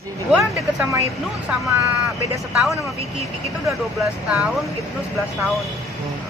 Gua deket sama Ibnu sama beda setahun sama Vicky. Vicky tuh udah 12 tahun, Ibnu 11 tahun. Hmm.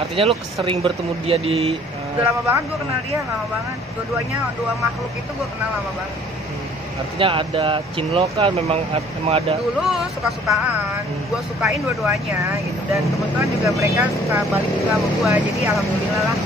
Artinya lu sering bertemu dia di uh, Udah lama banget gua kenal dia, lama banget. Dua-duanya, dua makhluk itu gua kenal lama banget. hmm. Artinya ada cinlok kan memang memang ada Dulu suka-sukaan, Hmm. gua sukain dua-duanya gitu. Dan kebetulan juga mereka suka balik juga sama gua, jadi alhamdulillah lah.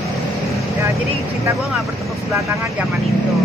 Ya, jadi cinta gua nggak bertepuk sebelah tangan zaman itu.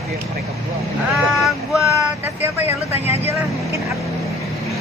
Mereka berdua. Ah, gua kasih apa ya? Lu tanya aja lah mungkin ak-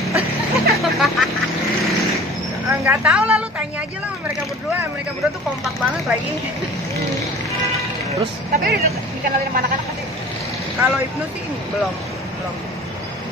Ah, nggak tahu lah lu tanya aja lah sama mereka berdua. Mereka berdua tuh kompak banget lagi. Terus? Tapi udah dikenalin sama anak-anak masih. kalau Ibnu sih belum belum.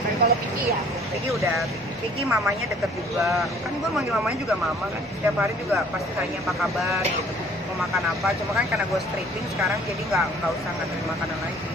Dan kalau Piki ya. Vicky udah Vicky mamanya deket juga. Kan gue manggil mamanya juga mama kan. Setiap hari juga pasti tanya apa kabar gitu mau makan apa. Cuma kan karena gue stripping sekarang jadi nggak nggak usah nganterin makanan lagi.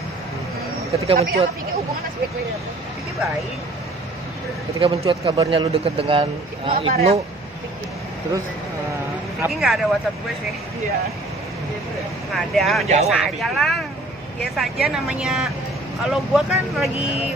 Ketika Tapi mencuat Piki hubungan masih baik-baik ya. Vicky baik. Ketika mencuat kabarnya lu deket dengan uh, Ibnu ya? Terus uh, Vicky nggak ada WhatsApp gue sih. Iya. nggak ada. Biasa aja lah. Biasa aja namanya. Kalau gua kan lagi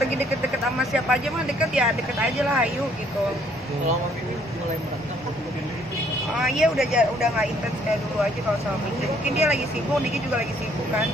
lagi deket-deket sama siapa aja mah deket ya deket aja lah ayo gitu. Kalau sama Vicky mulai merantau ah iya udah udah nggak intens kayak dulu aja kalau sama Vicky mungkin dia lagi sibuk Niki juga lagi sibuk kan?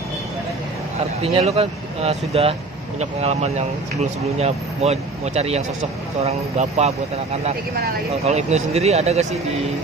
Artinya lu kan uh, sudah punya pengalaman yang sebelum-sebelumnya mau mau cari yang sosok seorang bapak buat anak-anak. Kayak gimana lagi? kalau kalau Ibnu sendiri ada gak sih di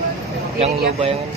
yang lu bayangin?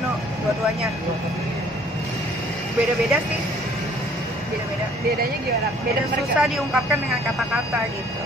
No dua-duanya. Beda-beda sih. Beda-beda. Bedanya gimana? beda mereka. susah diungkapkan dengan kata-kata gitu.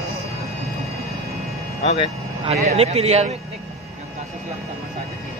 Oke. Ini pilihan yang kasus yang sama saja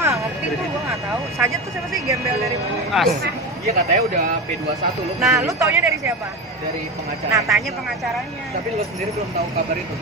nggak ngerti tuh gua nggak tahu. Saja tuh siapa sih gembel dari mana? As. Iya katanya udah P21 lu nah lu taunya dari siapa? Dari pengacara nah tanya pengacaranya. Tapi lu sendiri belum tahu kabar itu.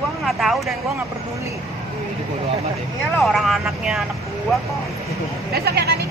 Gua nggak tahu dan gua nggak peduli. Itu bodo amat ya. Ya lah orang anaknya anak gua kok. Besok ya kan Niki?